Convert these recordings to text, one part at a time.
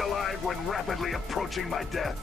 alive when rapidly approaching my death.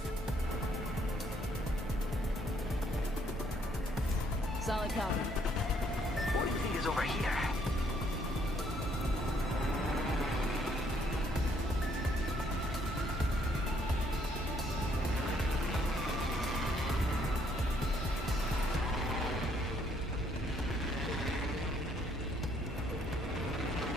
Solid copy. What do you think is over here?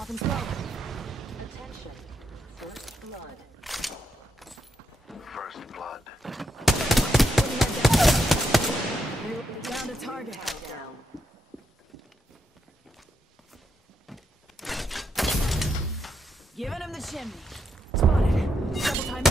Popping smoke. Attention. First blood. First blood. Down to target. Down. Giving him the chimney. Spotted. Double time.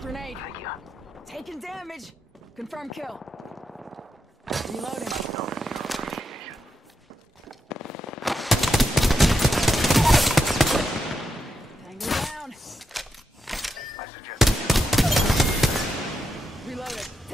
Grenade. Taking damage. Confirm kill. Reloading.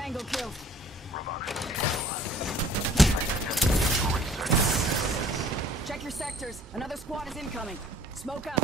Tango killed. Check your sectors. Another squad is incoming. Smoke out.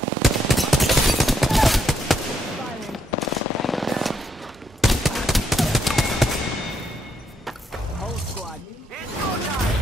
Whole squad. It's go time.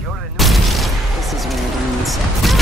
You're the new. This is where it ends.